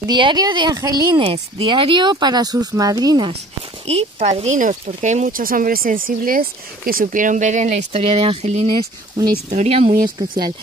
Diario de Angelines, diario para sus madrinas y padrinos, porque hay muchos hombres sensibles que supieron ver en la historia de Angelines una historia muy especial.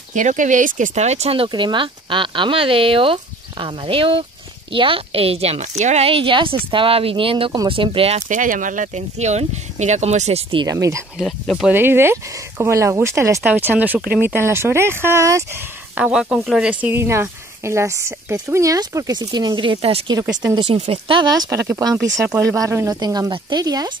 Quiero que veáis que estaba echando crema a Amadeo, a Amadeo y a eh. Y ahora ella se estaba viniendo, como siempre hace, a llamar la atención. Mira cómo se estira, mira, mira lo podéis ver, cómo le gusta, le estaba echando su cremita en las orejas, agua con clorecidina en las pezuñas porque si tienen grietas quiero que estén desinfectadas para que puedan pisar por el barro y no tengan bacterias.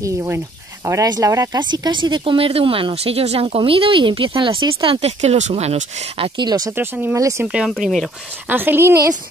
Y bueno, ahora es la hora casi casi de comer de humanos. Ellos ya han comido y empiezan la siesta antes que los humanos. Aquí los otros animales siempre van primero. Angelines,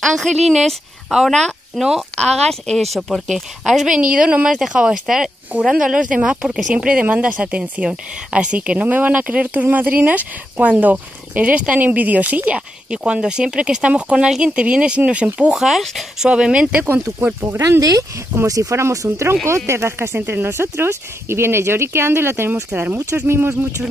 Angelines, ahora no hagas eso porque has venido, no me has dejado estar curando a los demás porque siempre demandas atención. Así que no me van a creer tus madrinas cuando eres tan envidiosilla y cuando siempre que estamos con alguien te vienes y nos empujas suavemente con tu cuerpo grande, como si fuéramos un tronco, te rascas entre nosotros y viene lloriqueando y la tenemos que dar muchos mimos, muchos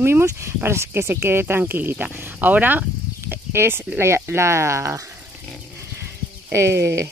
mimos para que se quede tranquilita. Ahora es la, eh,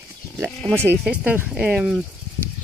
¿cómo se dice esto? Em,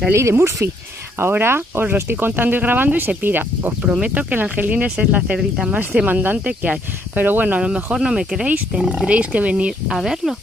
la ley de Murphy. Ahora os lo estoy contando y grabando y se pira. Os prometo que el Angelines es la cerdita más demandante que hay. Pero bueno, a lo mejor no me creéis, tendréis que venir a verlo.